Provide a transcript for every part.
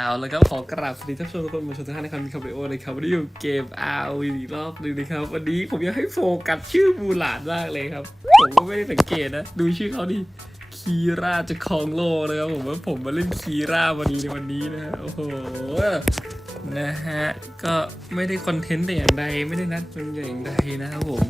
เอาแล้วครับขอกราบสวัสดีท่านผู้ชมทุกคนมาชมทุกท่านนะครับมีคาร์บิโอนะครับวันนี้อยู่เกม R อีกรอบหนึงนะครับ วันนี้ผมอยากให้โฟกัสชื่อมูหลาดมากเลยครับ ผมก็ไม่ได้สังเกตนะ ดูชื่อเขาดิคีราจะคองโลนะครับผมว่าผมมาเล่นคีราวันนี้ในวันนี้นะฮะโอ้โหนะฮะก็ไม่ได้คอนเทนต์แต่อย่างใดไม่ได้นัดเป็นอย่างใดนะครับผม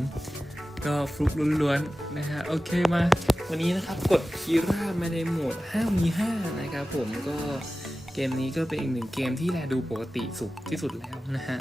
ก็ฟลุกล้วนๆนะฮะโอเคมา วันนี้นะครับกดคีรามาในโหมด5มี5นะครับผมก็ เกมนี้ก็เป็นอีกหนึ่งเกมที่แลดูปกติสุดที่สุดแล้วนะฮะ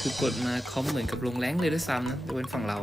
คือกดมาคอมเหมือนกับลงแรงเลยด้วยซ้ำนะยกเว้นฝั่งเรา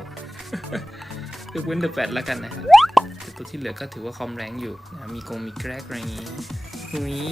ยกเว้นเดอะแฟตแล้วกันนะฮะแต่ตัวที่เหลือก็ถือว่าคอมแรงอยู่นะมีกงมีแกรกอะไรอย่างงี้ตรงนี้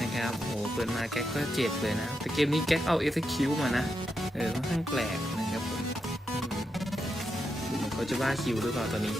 นะครับโหเปิดมาแก๊กก็เจ็บเลยนะ แต่เกมนี้แก๊กเอาเอฟคิวมานะ เออค่อนข้างแปลกนะครับผมเขาจะบ้าคิวหรือเปล่าตอนนี้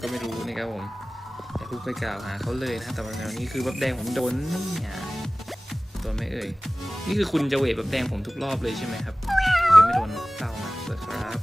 ก็ไม่รู้นะครับผม แต่พูดไปกล่าวหาเขาเลยนะแต่วันนี้คือบับแดงผมโดนนี่ยตัวไม่เอ่ย นี่คือคุณจะเวทบับแดงผมทุกรอบเลยใช่ไหมครับเดี๋ยวไม่โดนเต้ามาเลยครับ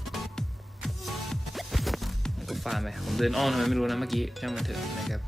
ก็ฟาร์มไปผมเดินอ้อมทำไมไม่รู้นะเมื่อกี้ช่างมันเถอะนะครับ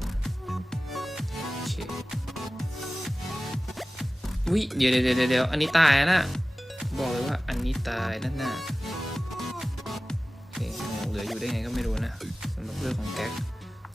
โอเควิเดี๋ยวเดี๋ยวเดี๋ยวเดี๋ยวอันนี้ตายนะบอกเลยว่าอันนี้ตายนั่นน่ะโอเคโอ้เหลืออยู่ได้ไงก็ไม่รู้นะสำหรับเรื่องของแก๊ก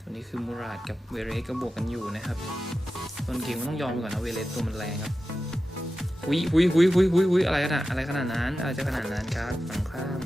ตัวนี้คือมูราดกับเวเรสก็บวกกันอยู่นะครับต้นเกมก็ต้องยอมไปก่อนนะเวเรสตัวมันแรงครับหุยหุยหุยหุยหุยหุยอะไรขนาดอะไรขนาดนั้นอะไรจะขนาดนั้นครับฝั่งข้าม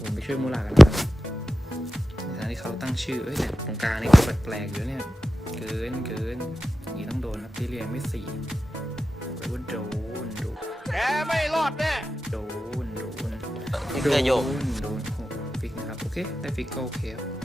ผมไปช่วยมูราดกันนะครับในฐานะที่เขาตั้งชื่อเอ้ยแต่ตรงกลางนี่ก็แปลกๆอยู่เนี่ยเกินเกินอย่างนี้ต้องโดนครับที่เรียนไม่สี่แปลว่าโดนโดนแกไม่รอดแน่โดนโดนนี่โดเกอนโยกโดนโอ้ฟิกนะครับโอเคได้ฟิกก็โอเคครับซิน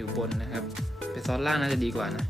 อยู่บนนะครับ ไปซ้อนล่างน่าจะดีกว่านะ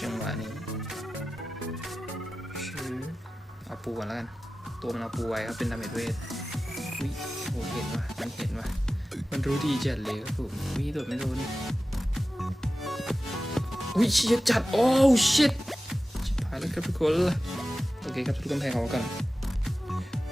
จังหวะนี้ชื่อเอาปูก่อนแล้วกัน ตัวมันเอาปูไว้ครับเป็นดาเมจเวทวิโอ้เห็นว่ะมันเห็นว่ะมันรู้ดีจัดเลยครับผมวิโดดไม่โดนอุ้ยเชียจัดโอ้ชิตชิบหายแล้วครับทุกคนโอเคครับทุกคนแพงของกัน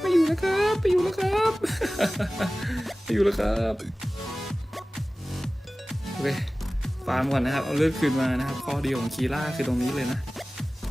ไม่อยู่แล้วครับ ไปอยู่แล้วครับ ไปอยู่แล้วครับ โอเคฟาร์มก่อนนะครับ เอาเลือดคืนมานะครับข้อดีของคีล่าคือตรงนี้เลยนะ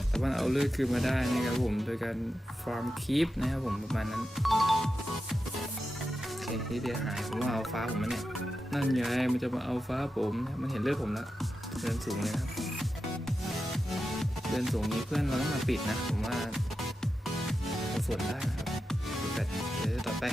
แต่ว่าเอาเลือดคืนมาได้นะครับผมโดยการฟาร์มคีปนะครับผมประมาณนั้นโอเคที่เดียหายผมว่าเอาฟ้าผมมาเนี่ยนั่นไงมันจะมาเอาฟ้าผมมันเห็นเลือดผมแล้วเดินสูงเลยครับเดินสูงนี้เพื่อนเราต้องมาปิดนะผมว่าเราสวนได้นะครับแบบเดี๋ยวต่อไป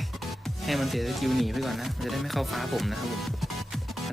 ให้มันเสียสกิลหนีไปก่อนนะมันจะได้ไม่เข้าฟ้าผมนะครับผม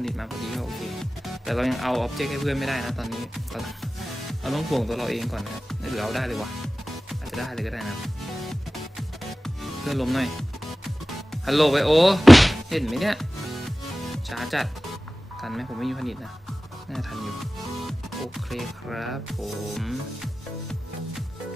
ผลิตมาพอดีก็โอเค แต่เรายังเอาอ็อบเจกต์ให้เพื่อนไม่ได้นะตอนนี้เราเราต้องห่วงตัวเราเองก่อนนะครับหรือเอาได้เลยวะอาจจะได้เลยก็ได้นะเพื่อนล้มหน่อยฮัลโหลไวโอ เห็นไหมเนี่ยช้าจัดทันไหมผมไม่มีผลิตนะน่าทันอยู่โอเคครับผม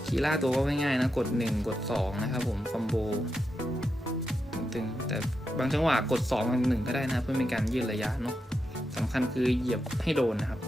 คีล่าตัวก็ง่ายๆนะ กด 1 กด 2 นะครับผมคอมโบตึงๆแต่ บางจังหวะกด2กับ1ก็ได้นะเพื่อเป็นการยืดระยะเนาะสำคัญคือเหยียบให้โดนนะครับ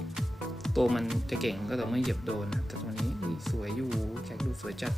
ตัวมันจะเก่งก็ต้องไม่เหยียบโดนนะแต่ตัวนี้สวยอยู่แขกดูสวยจัด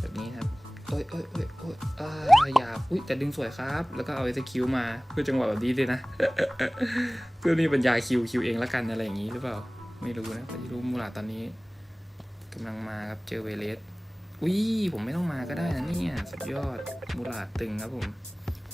แบบนี้ครับโอ้ยโอ้ยโอ้ยโอ้ยอ่าหยาบอุ้ยแต่ดึงสวยครับ แล้วก็เอาไอ้คิวมาเพื่อจังหวะแบบนี้เลยนะ เพื่อนี่บรรยายคิวคิวเองละกันอะไรอย่างนี้หรือเปล่า ไม่รู้นะแต่รู้มูลาตอนนี้กำลังมาครับเจอเวเลสอุ้ยผมไม่ต้องมาก็ได้นะเนี่ยสุดยอดมูลาตึงครับผม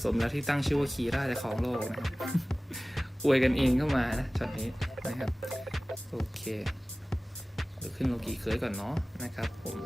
สมแล้วที่ตั้งชื่อว่าคีร่าจะของโลกนะครับอวยกันเองเข้ามานะช็อตนี้นะครับ โอเคเดี๋ยวขึ้นโลกีเคยก่อนเนาะนะครับผม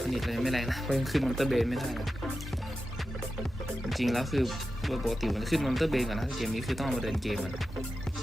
ผลิตอะไรไม่แรงนะเพราะยังขึ้นมอนเตอร์เบนไม่ได้นะจริงๆแล้วคือปกติมันขึ้นมอนเตอร์เบนก่อนนะเกมนี้คือต้องมาเดินเกมมัน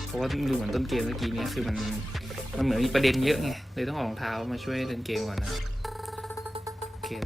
เพราะว่าดูเหมือนต้นเกมเมื่อกี้นี้คือมันมันเหมือนมีประเด็นเยอะไงเลยต้องออกรองเท้ามาช่วยเดินเกมก่อนนะ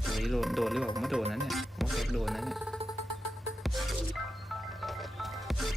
ตัวนี้โดนหรือเปล่าผมว่าโดนนะเนี่ยผมว่าแกโดนนะเนี่ย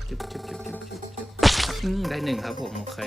จุ๊บจุ๊บจุ๊บจุ๊บจุ๊บจุ๊บอืมได้หนึ่งครับผมโอเค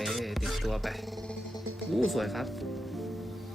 ติดตัวไปอู้สวยครับ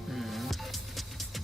อืม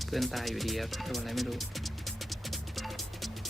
เพื่อนตายอยู่ดีครับโดนอะไรไม่รู้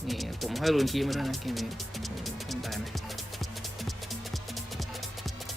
นี่ผมให้รุนคีมาด้วยนะเกมนี้เพื่อนตายไหม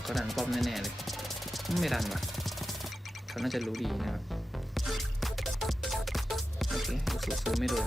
เขาดันป้อมแน่ๆเลย ไม่ดันว่ะเขาน่าจะรู้ดีนะครับ เคสูซูไม่โดน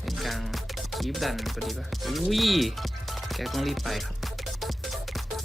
เป็นกลางคีบดันพอดีป่ะอุ้ยแก๊กต้องรีบไปครับ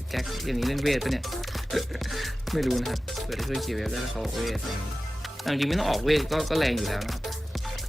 แก๊กอย่างนี้เล่นเวทปะเนี่ย ไม่รู้นะครับเผื่อได้ช่วยเคียร์เวฟได้แล้วเขาเวทอะไรอย่างงี้แต่จริงไม่ต้องออกเวทก็ก็แรงอยู่แล้วนะครับ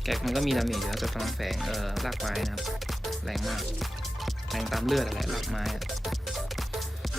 แก๊กมันก็มีดาเมจอยู่แล้วจากพลังแฝงเอ่อลากไม้นะครับ แรงมาก แรงตามเลือดอะไรลากไม้อะ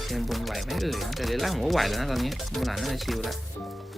เรียนบนไหวไหมเอ่ยแต่เรียนล่างผมว่าไหวแล้วนะตอนนี้มูหลานน่าจะชิลแล้ว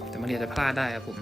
แต่มันเรียนจะพลาดได้ครับผม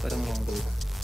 ก็ต้องลองดู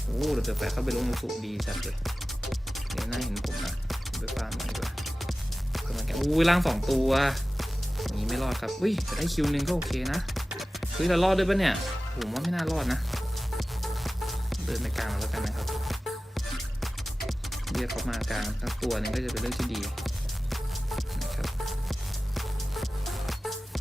โอ้เดี๋ยวแฝงเข้าไปลงสุดีจัดเลยเดี๋ยวน่าเห็นผมนะไปฟาร์มหน่อยดีกว่ากำลังแกอุ้ยล่างสองตัวนี้ไม่รอดครับอุ้ยแต่ได้คิวหนึ่งก็โอเคนะเฮ้ยเรารอดด้วยปะเนี่ยผมว่าไม่น่ารอดนะ เดินไปกลางแล้วกันนะครับเรียกเขามากลางทั้งตัวนี่ก็จะเป็นเรื่องที่ดีนะครับ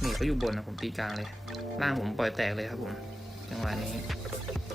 นี่เขาอยู่บนนะผมตีกลางเลยล่างผมปล่อยแตกเลยครับผมจังหวะนี้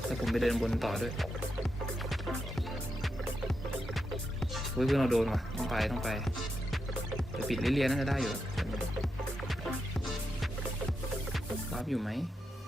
แล้วผมไปเดินบนต่อด้วย เพื่อนเราโดนว่ะต้องไปต้องไปเดี๋ยวปิดเรียนน่าจะได้อยู่วาร์ปอยู่ไหม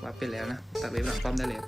วาร์ปไปแล้วนะตัดเว็บหลังป้อมได้เลย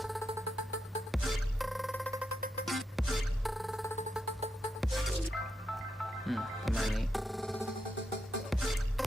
อืมประมาณนี้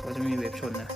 ก็จะมีเว็บชนนะ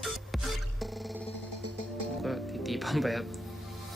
ก็ตีตีป้อมไปครับ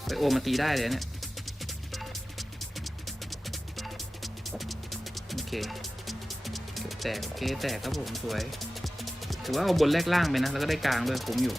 ไปโอมาตีได้เลยเนี่ย โอเค ตกเคแตกครับผมสวย ถือว่าเอาบนแรกล่างไปนะ แล้วก็ได้กลางด้วยคุ้มอยู่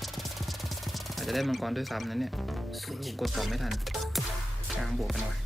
อาจจะได้มังกรด้วยซ้ำนั้นเนี่ยกดสองไม่ทัน กลางบวกกันหน่อย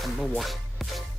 ทันปะวะ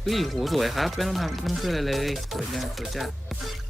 เฮ้ยโหสวยครับไม่ต้องทำไม่ต้องช่วยอะไรเลยสวยจังสวยจัด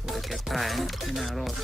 โอ้แต่แก๊กตายเนะไม่น่ารอด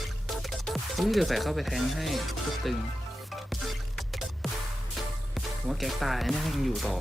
เฮ้ยเดี๋ยวใส่เข้าไปแทงให้ทุกตึงผมว่าแก๊กตายเนี่ยยังอยู่ต่อ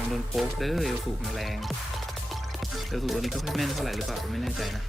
องโดนโป๊กเด้อเอลสูบมันแรง เอลสูบตัวนี้ก็ไม่แม่นเท่าไหร่หรือเปล่าผมไม่แน่ใจนะ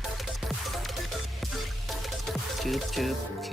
จืบจืบโอเค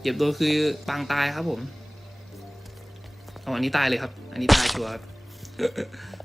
เจ็บโดนคือปางตายครับผมเอาอันนี้ตายเลยครับ อันนี้ตายชัวร์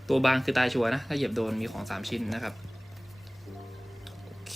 ตัวบางคือตายชัวร์นะ ถ้าเหยียบโดนมีของสามชิ้นนะครับ โอเค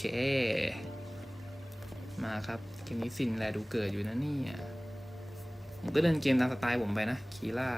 มาครับ เกมนี้สินแลดูเกิดอยู่นะนี่ผมก็เล่นเกมตามสไตล์ผมไปนะ คีล่า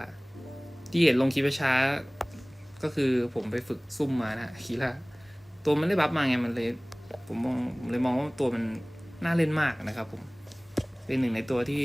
ที่เห็นลงคลิปช้า ก็คือผมไปฝึกซุ่มมานะคีล่าตัวมันได้บัฟมาไงมันเลย ผมมองผมเลยมองว่าตัวมันน่าเล่นมากนะครับ ผม เป็นหนึ่งในตัวที่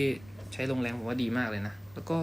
ใช้ลงแรงผมว่าดีมากเลยนะ แล้วก็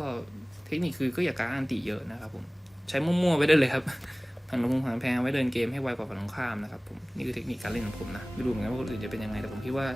เทคนิคคือก็อย่าการอันติเยอะนะครับ ผมใช้มั่วๆไปได้เลยครับผันลงผันแพงไว้เดินเกมให้ไวกว่าฝั่งตรงข้ามนะครับผมนี่คือเทคนิคการเล่นของผมนะไม่รู้เหมือนกันว่าคนอื่นจะเป็นยังไงแต่ผมคิดว่า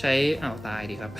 ใช้อ้าวตายดีครับ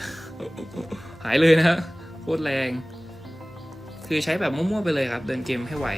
หายเลยนะฮะโคตรแรง คือใช้แบบมั่วๆไปเลยครับ เดินเกมให้ไว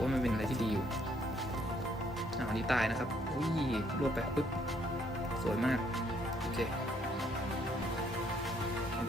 ว่ามันเป็นอะไรที่ดีอยู่อ้าวอันนี้ตายนะครับอุ้ยรวบไปปึ๊บสวยมาก โอเค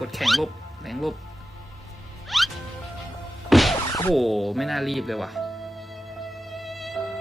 กดแข่งลบแรงลบโอ้โห ไม่น่ารีบเลยว่ะ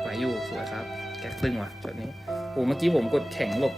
ไหวอยู่สวยครับ แก๊กตึงว่ะจอดนี้โอ้เมื่อกี้ผมกดแข็งลบ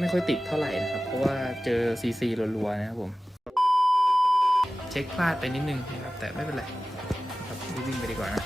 ไม่ค่อยติดเท่าไหร่นะครับ เพราะว่าเจอซีซีรัวๆนะครับผม เช็คพลาดไปนิดนึงนะครับ แต่ไม่เป็นไรครับวิ่งไปดีกว่านะ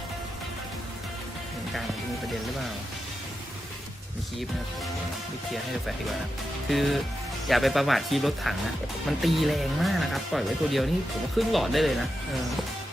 กลางมันจะมีประเด็นหรือเปล่า มีคีบนะครับรีเคลียร์ให้แฟนดีกว่านะคืออย่าไปประมาทคีบรถถังนะ มันตีแรงมากนะครับ ปล่อยไว้ตัวเดียวนี่ผมว่าครึ่งหลอดได้เลยนะเออ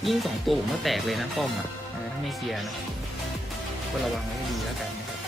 ยิ่งสองตัวผมก็แตกเลยนะป้อมอะถ้าไม่เคลียร์นะก็ระวังไว้ให้ดีแล้วกันนะครับ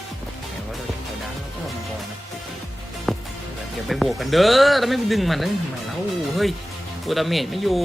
เห็นว่าเราจะเอาด้านเราก็เอามังกรนะอย่าไปบวกกันเด้อแล้วไม่ไปดึงมันแล้วทำไมเล่าเฮ้ยตัวดาเมจไม่อยู่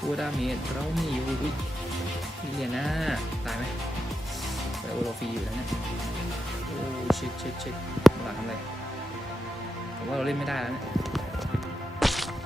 ตัวดาเมจเราไม่อยู่อุ้ ยนี่เรียนนะตายไหมไปโอโรฟีอยู่แล้วเนี่ยโอ้ชิดชิดชิดหลังทำอะไรผมว่าเราเล่นไม่ได้แล้วเนี่ย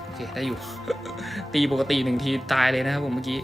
โอเคได้อยู่ ตีปกติหนึ่งทีตายเลยนะครับผมเมื่อกี้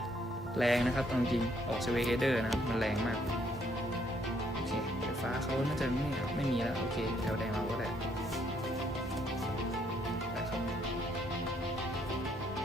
แรงนะครับตอนจริงออกเซเวเฮเดอร์นะครับมันแรงมากโอเคไฟฟ้าเขาน่าจะไม่ไม่มีแล้วโอเคเดี๋ยวแดงเราก็ได้ได้ครับ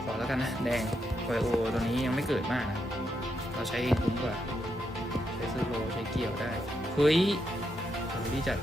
ขอแล้วกันนะแดงไฟโอตัวนี้ยังไม่เกิดมากนะ เราใช้เองคุ้มกว่า ใช้ซื้อโลใช้เกี่ยวได้ เฮ้ยทำดีจัด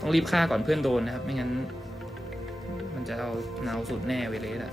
ต้องรีบฆ่าก่อนเพื่อนโดนนะครับ ไม่งั้น มันจะเอาเนาสุดแน่เวเลสอะ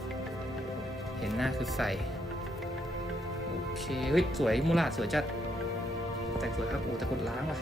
เห็นหน้าคือใส่ โอเค เฮ้ย สวยมูลาสวยจัด แต่งสวยครับ โอ้แต่กดล้างว่ะ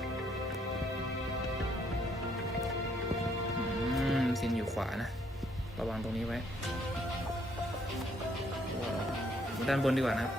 อืมซินอยู่ขวานะ ระวังตรงนี้ไว้ ด้านบนดีกว่านะครับ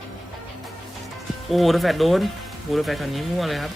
โอ้ดแฟดโดนบูดแฟดตอนนี้มั่วเลยครับ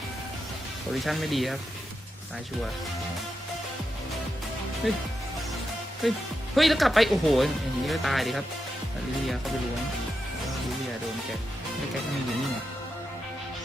โพซิชั่นไม่ดีครับตายชัวร์เฮ้ยเฮ้ยเฮ้ยแล้วกลับไปโอ้โหอย่างนี้ก็ตายดีครับลิเลียเข้าไปล้วงลิเลียโดนแกไม่แกก็ไม่ยิงนี่ไง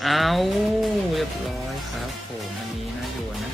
เอาเรียบร้อยครับผมอันนี้น่าโยนนะ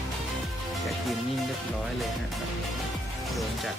แกะยืนนิ่งเรียบร้อยเลยฮะโดนจัด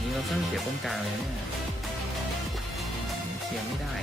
นี้เราต้องเสียป้องกลางเลยเนี่ย ลียร์ไม่ได้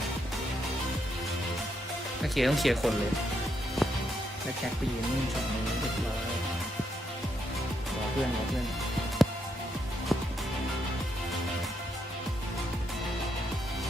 ถ้าเคลียร์ต้องเคลียร์คนเลยแล้วแคกไปยืนนิ่งช็อตนี้เรียบร้อยรอเพื่อนรอเพื่อน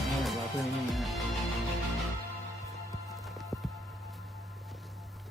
เอาแบบรอเพื่อนนิ่งนะฮะ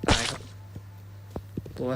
ตายครับ ตัว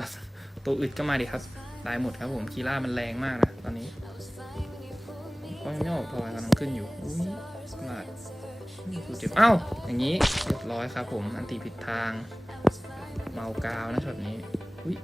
ตัวอึดก็มาดิครับ ตายหมดครับผมคีร่ามันแรงมากนะตอนนี้ ก็ยังไม่ออกทอยกำลังขึ้นอยู่อุ้ยพลาดดูเจ็บอ้าวอย่างนี้เรียบร้อยครับผม อันติผิดทาง เมากาวนะช็อตนี้อุ้ย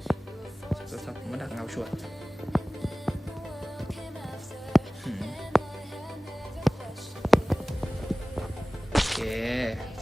สับสับมาดักเงาชวร์หืมโอเค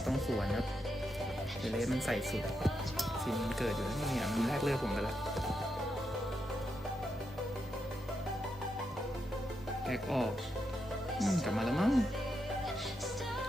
ต้องสวนครับเดเลสมันใส่สุดซีนมันเกิดอยู่แล้วนี่อะมันแลกเลือดผมไปแล้ว แลกออกอืมกลับมาแล้วมั้ง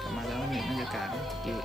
กลับมาแล้วนี่บรรยากาศเมื่อกี้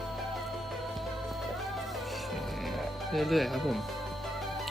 เรื่อยๆครับผม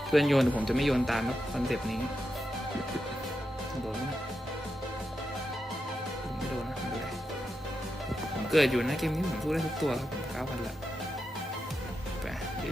เพื่อนโยนแต่ผมจะไม่โยนตามครับคอนเซปต์นี้โดนไหมนะผมไม่โดนนะไม่เป็นไรผมเกิดอยู่นะเกมนี้ผมสู้ได้ทุกตัวครับผมเก้าพันละไป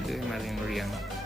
เรื่อยๆมาเรียงเรียงๆ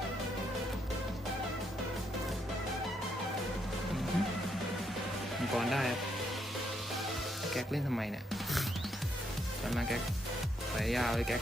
กรได้ครับ แก๊กเล่นทำไมเนี่ยไปมาแก๊กไปยาวเลยแก๊ก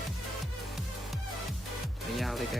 ไปยาวเลยแก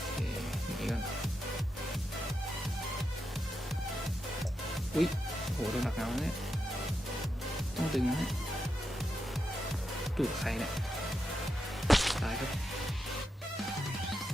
โอเคนี่ก่อนอุ้ยโหโดนหนักเงาเนี่ยต้องดึงนะตูดใครเนี่ยตายครับ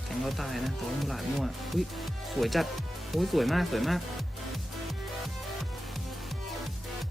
แทงเขาตายนะตัวมูหลาดมั่วอุ้ยสวยจัด โอ้ยสวยมากสวยมาก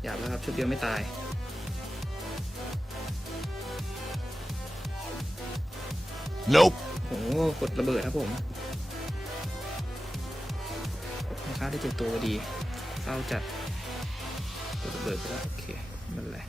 หยาบแล้วครับชุดเดียวไม่ตาย Nope. โอ้โหกดระเบิดครับผมค่าได้เจ็บตัวดีเศร้าจัดกดระเบิดไปแล้วโอเคไม่เป็นไร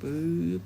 ปึ๊บ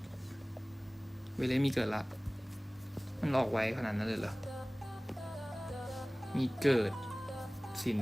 เวเลมีเกิดละ มันหลอกไว้ขนาดนั้นเลยเหรอ มีเกิดสิน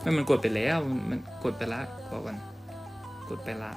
ไม่มันกดไปแล้ว มันมันกดไปละบอกกัน กดไปละ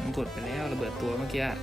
มันกดไปแล้วระเบิดตัวเมื่อกี้อะ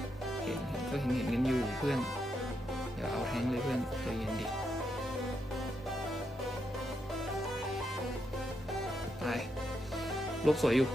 เห็นก็เห็นเห็นกันอยู่เพื่อน เดี๋ยวเอาแฮงค์เลยเพื่อนใจเย็นดิตายลบสวยอยู่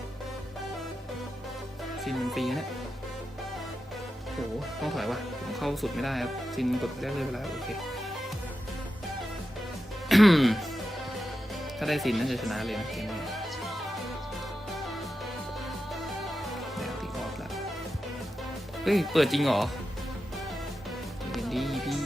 ซินมันฟรีนะ เนี่ยโหต้องถอยว่ะผมเข้าสุดไม่ได้ครับซินกดแรกเลยไปแล้วโอเคถ้าได้ซินน่าจะชนะเลยนะเกมนี้แล้วตีออฟแล้วเฮ้ย เปิดจริงเหรอเย็นดีพี่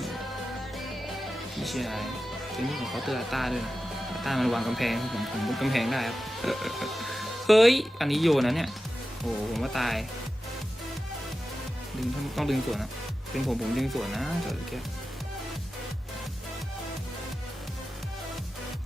พี่ชายเกมนี้ของเขาเตอร์อาต้าด้วยนะอาต้ามันวางกำแพงผมผมบุกกำแพงได้ครับเฮ้ย อันนี้โยนนะเนี่ยโอ้โหผมว่าตาย ดึงต้องดึงส่วนนะเป็นผมผมดึงส่วนนะจอดแก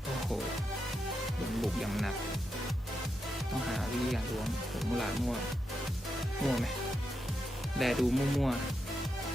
โอ้โหโดนบุกอย่างหนัก ต้องหาวิธีการล้วงผมมูลามั่วมั่วไหมแลดูมั่ว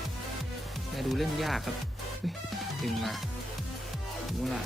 ๆแลดูเล่นยากครับดึงมามูลา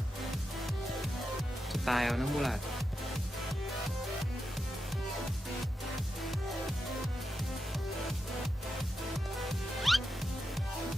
จะตายเอานะมูลาด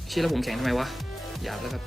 เชี่ยแล้วผมแข็งทำไมวะหยาบแล้วครับ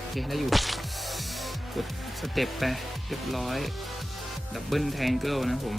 โอเคได้อยู่ กดสเต็ปไปเรียบร้อย ดับเบิลแทงเกิลนะผม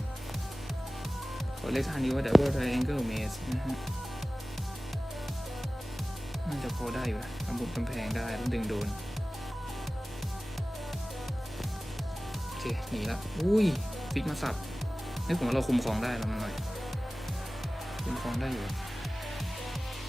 ขอเรียกท่านี้ว่าดับเบิลแทงเกิลเมสนะฮะน่าจะพอได้อยู่นะทำบุญกำแพงได้ต้องดึงโดน โอเค หนีละอุ้ย ฟิกมาสับนี่ผมว่าเราคุมของได้แล้วมันหน่อย คุมของได้อยู่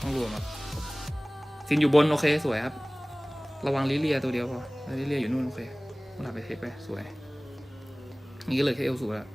ต้องรวมครับซินอยู่บนโอเคสวยครับ ระวังลิเลียตัวเดียวพอลิเลียอยู่นู่นโอเคหลับไปเทคไปสวย นี่ก็เลยแค่เอลสูแล้ว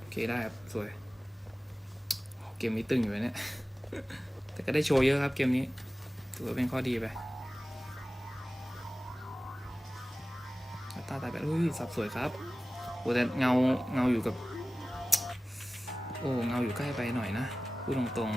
โอเคได้ครับสวย เกมนี้ตึงอยู่เนี่ย แต่ก็ได้โชว์เยอะครับเกมนี้ถือว่าเป็นข้อดีไปตาตายไปอุ้ยสับสวยครับโอ้แต่เงาเงาอยู่กับ โอ้เงาอยู่ใกล้ไปหน่อยนะพูดตรง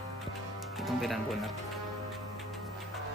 ๆต้องไปดันบนครับ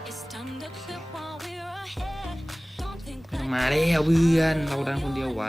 It's time to clip while we're ahead. Don't think ไม่ต้องมาแล้วเพื่อนเราดันคนเดียวไหว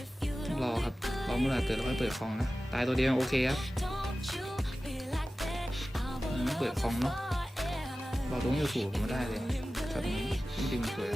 if you ต้องรอครับรอเมื่อไหร่เกิดเราค่อยเปิดคลองนะตายตัวเดียวโอเคครับ don't you be like that. I มันไม่เปิดคลองเนาะเราต้องอยู่สู่ผมมาได้เลยครับไม่ดึงสวย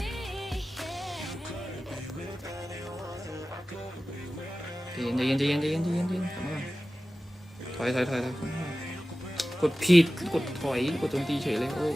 เย็นใจเย็นใจเย็นใจเย็นใจเย็นใจเย็นกลับมาถอยถอยถอยถอยกดผิดกดถอยกดโจมตีเฉยเลยโอ้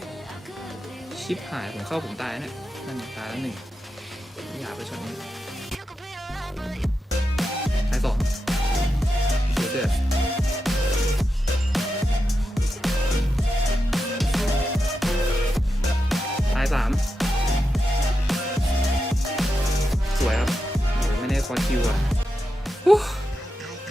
ชิปหายผมเข้าผมตายเนี่ยนั่นตายแล้วหนึ่งอย่าไปชนนี้ตายสองเสียเดือด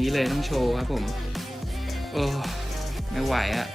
นี้เลยต้องโชว์ครับผมโอ้ไม่ไหวอะ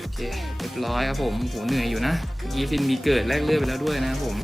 โอเคเรียบร้อยครับผมโหเหนื่อยอยู่นะเมื่อกี้ฟินมีเกิดแลกเลือดไปแล้วด้วยนะครับผม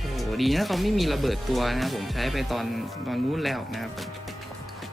โอ้โหดีนะเขาไม่มีระเบิดตัวนะครับผมใช้ไปตอนตอนนู้นแล้วนะครับ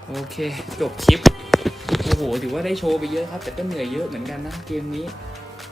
โอเคจบคลิปโอ้โหถือว่าได้โชว์ไปเยอะครับ แต่ก็เหนื่อยเยอะเหมือนกันนะเกมนี้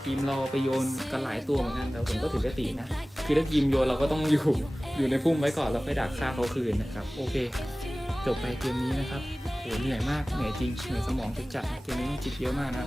ทีมเราไปโยนกันหลายตัวเหมือนกันแต่ผมก็ถือกตินะ คือถ้าทีมโยนเราก็ต้องอยู่อยู่ในพุ่มไว้ก่อนแล้วไปดักฆ่าเขาคืนนะครับ โอเค จบไปเกมนี้นะครับโหเหนื่อยมากเหนื่อยจริงเหนื่อยสมองจัดจัดเกมนี้จิตเยอะมากนะ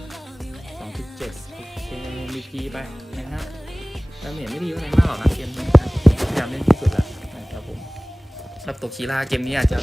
2.7โอเคมีพีไปนะฮะแล้วเหนื่อยไม่ดีอะไรมากหรอกนะเกมนี้นะพยายามเล่นที่สุดแล้วนะครับผมรับตัวคีราเกมนี้อาจจะ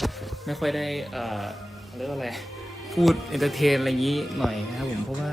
ไม่ค่อยได้เอ่อเรียกว่าอะไรพูดเอนเตอร์เทนอะไรอย่างนี้หน่อยนะครับผมเพราะว่า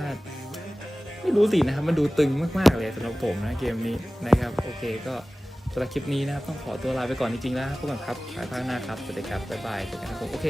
ไม่รู้สินะครับ มันดูตึงมากๆเลยสำหรับผมนะเกมนี้นะครับ โอเคก็สำหรับคลิปนี้นะครับ ต้องขอตัวลาไปก่อนจริงๆแล้วพบกันครับภายภาคหน้าครับ สวัสดีครับบ๊ายบายเจอกันครับผมโอเค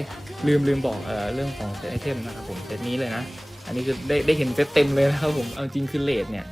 ลืมลืมบอกเอ่อเรื่องของเซตไอเทมนะครับผมเซตนี้เลยนะ อันนี้คือได้ได้เห็นเซตเต็มเลยนะครับผมเอาจริงคือเลทเนี่ย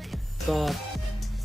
ก็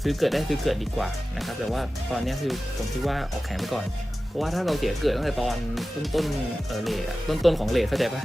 ซื้อเกิดได้ซื้อเกิดดีกว่านะครับแต่ว่าตอนนี้คือผมคิดว่าออกแข็งไปก่อน เพราะว่าถ้าเราเสียเกิดตั้งแต่ตอนต้นต้นเออเลทต้นต้นของเลทเข้าใจปะ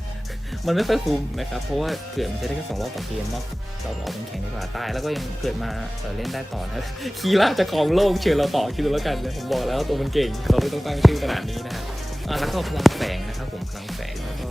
มันไม่ค่อยคุ้มนะครับ เพราะว่าเกิดมันจะได้แค่สองรอบต่อเกมเนาะเราออกเป็นแข่งดีกว่าตาย แล้วก็ยังเกิดมาเออเล่นได้ต่อนะคีร่าจะครองโลกเชิญเราต่อคิดดูแล้วกันนะผมบอกแล้วตัวมันเก่งเราไม่ต้องตั้งชื่อขนาดนี้นะฮะอะแล้วก็พลังแฝงนะครับผมพลังแฝงแล้วก็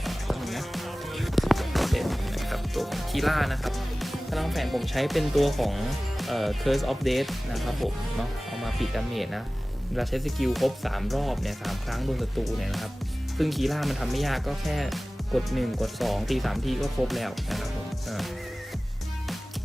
เอ่อแป๊บนึงนะเด่นนะครับตัวของคีร่านะครับพลังแฝงผมใช้เป็นตัวของเอ่อ Curse of Death นะครับผมเนาะเอามาปิดดาเมจนะ เวลาใช้สกิลครบ 3 รอบเนี่ยสามครั้งโดนศัตรูเนี่ยนะครับ ซึ่งคีร่ามันทำไม่ยากก็แค่กด 1 กด 2 ตี 3 ทีก็ครบแล้วนะครับผม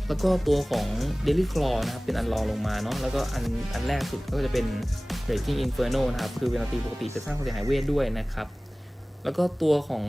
แล้วก็ตัวของ Daily Claw นะครับ เป็นอันรองลงมาเนาะแล้วก็อันอันแรกสุดก็จะเป็น Raging Inferno นะครับ คือเวลาตีปกติจะสร้างความเสียหายเวทด้วยนะครับ แล้วก็ตัวของ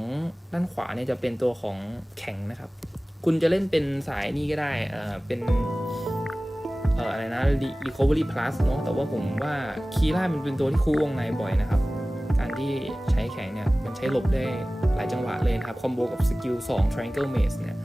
ด้านขวาเนี่ยจะเป็นตัวของแข็งนะครับ คุณจะเล่นเป็นสายนี่ก็ได้เอ่อเป็น เอ่ออะไรนะ recovery Plus เนาะแต่ว่าผมว่าคีร่ามันเป็นตัวที่คู่วงในบ่อยนะครับ การที่ใช้แข็งเนี่ย มันใช้หลบได้หลายจังหวะเลยนะครับ คอมโบกับสกิล2 Triangle Maze เนี่ย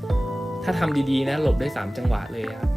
ถ้าทำดีๆ นะ หลบได้ 3 จังหวะเลยครับ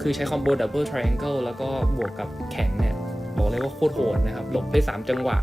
คือใช้คอมโบ Double Triangle แล้วก็บวกกับแข็งเนี่ย บอกเลยว่าโคตรโหดนะครับ หลบได้ 3 จังหวะ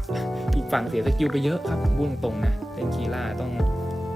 อีกฝั่งเสียสกิลไปเยอะครับผมพูดตรงนะเล่นคีล่าต้อง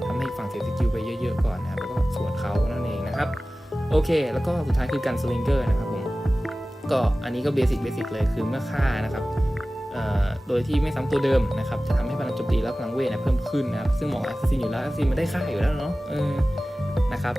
ทำให้ฝั่งเสียสกิลไปเยอะๆก่อนนะครับแล้วก็สวนเขานั่นเองนะครับ โอเค แล้วก็สุดท้ายคือการสลิงเกอร์นะครับผม ก็อันนี้ก็เบสิกเบสิกเลยคือเมื่อฆ่านะครับโดยที่ไม่ซ้ำตัวเดิมนะครับ จะทำให้พลังโจมตีและพลังเวทเพิ่มขึ้นนะครับ ซึ่งหมาะกับแอสซินอยู่แล้วแอสซินมันได้ค่าอยู่แล้วเนาะนะครับ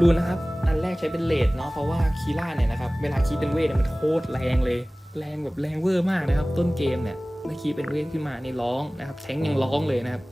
รูนนะครับ อันแรกใช้เป็นเลดเนาะเพราะว่าคีล่าเนี่ยนะครับ เวลาคีเป็นเวทเนี่ยมันโคตรแรงเลย แรงแบบแรงเวอร์มากนะครับ ต้นเกมเนี่ยถ้าคีเป็นเวทขึ้นมานี่ร้องนะครับแทงยังร้องเลยนะครับ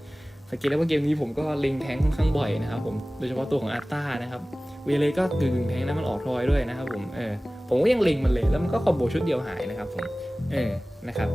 สังเกตได้ว่าเกมนี้ผมก็เล็งแทงค่อนข้างบ่อยนะครับผมโดยเฉพาะตัวของอาร์ต้านะครับ เวเลยก็กึ่งแทงนะมันออกทอยด้วยนะครับผมเออผมก็ยังเล็งมันเลยแล้วมันก็คอมโบชุดเดียวหายนะครับผมเออนะครับ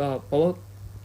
ก็เพราะว่า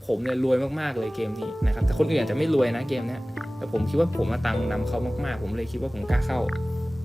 ผมเนี่ยรวยมากๆเลยเกมนี้นะครับแต่คนอื่นอาจจะไม่รวยนะเกมเนี้ยแต่ผมคิดว่าผมมาตังค์นำเขามากๆ ผมเลยคิดว่าผมกล้าเข้า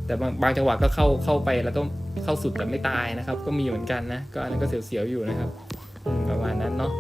แต่บางบางจังหวะก็เข้าเข้าไปแล้วก็เข้าสุดแต่ไม่ตายนะครับ ก็มีเหมือนกันนะก็อันนั้นก็เสียวๆอยู่นะครับประมาณนั้นเนาะ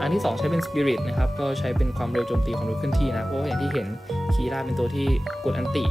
อันที่ 2 ใช้เป็น Spirit นะครับ ก็ใช้เป็นความเร็วโจมตีของรถเคลื่อนที่นะ เพราะว่าอย่างที่เห็นคีราเป็นตัวที่กดอันติ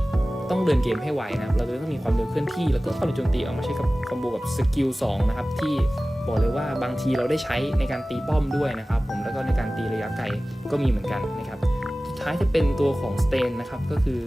ต้องเดินเกมให้ไวนะครับ เราเลยต้องมีความเร็วเคลื่อนที่ แล้วก็ความเร็วโจมตีเอามาใช้กับคอมโบกับสกิล2นะครับที่บอกเลยว่าบางทีเราได้ใช้ในการตีป้อมด้วยนะครับผมแล้วก็ในการตีระยะไกลก็มีเหมือนกันนะครับสุดท้ายจะเป็นตัวของสเตนนะครับก็คือ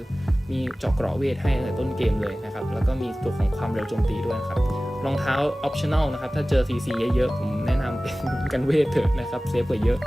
มีเจาะเกราะเวทให้ตั้งแต่ต้นเกมเลยนะครับแล้วก็มีตัวของความเร็วโจมตีด้วยนะครับรองเท้า optional นะครับถ้าเจอ CC เยอะๆ ผมแนะนำเป็นกันเวทเถอะนะครับเซฟกว่าเยอะ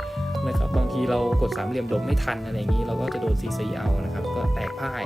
นะครับบางทีเรากดสามเหลี่ยมหลบไม่ทันอะไรอย่างนี้ เราก็จะโดน CC เอานะครับก็แตกพ่าย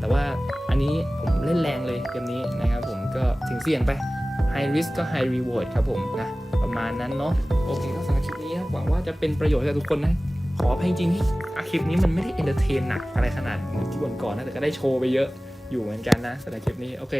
แต่ว่าอันนี้ผมเล่นแรงเลยเกมนี้นะครับผมก็เสี่ยงไป high risk ก็ high reward ครับผมนะประมาณนั้นเนาะโอเคก็สำหรับคลิปนี้หวังว่าจะเป็นประโยชน์กับทุกคนนะขออภัยจริงที่อะคลิปนี้มันไม่ได้เอนเตอร์เทนหนักอะไรขนาดเหมือนที่ก่อนๆนะแต่ก็ได้โชว์ไปเยอะอยู่เหมือนกันนะสำหรับคลิปนี้โอเค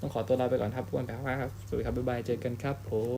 ต้องขอตัวลาไปก่อนครับทุกคนแปลว่าครับสวัสดีครับบ๊ายบายเจอกันครับผม